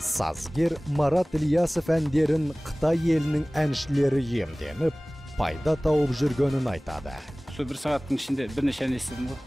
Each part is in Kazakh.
сазгер марат ильясов әндерін қытай елінің әншілері иемденіп пайда тауып жүргенін айтады. Сол бір сағаттың ішінде бірнеше ән естідім ғой.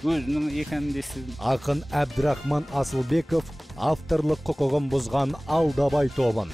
Өзімнің екі әнін де естідім. Ақын әбдірахман асылбеков авторлық құқығын бұзған алдабай тобын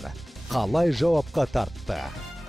қалай жауапқа тартты?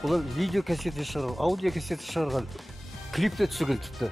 Олар видео кассета шығарған аудио кассета шығарған клип те түсірген тіпті.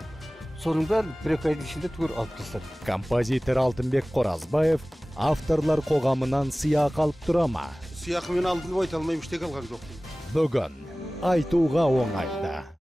Соның бәрін бір екі айдың ішінде түгел алып тастады композитор алтынбек қоразбаев авторлар қоғамынан сыйақы алып тұра ма? Сыйақы мен алдым деп айта алмаймын ештеңе алған жоқпын. Бүгін айтуға оңайлы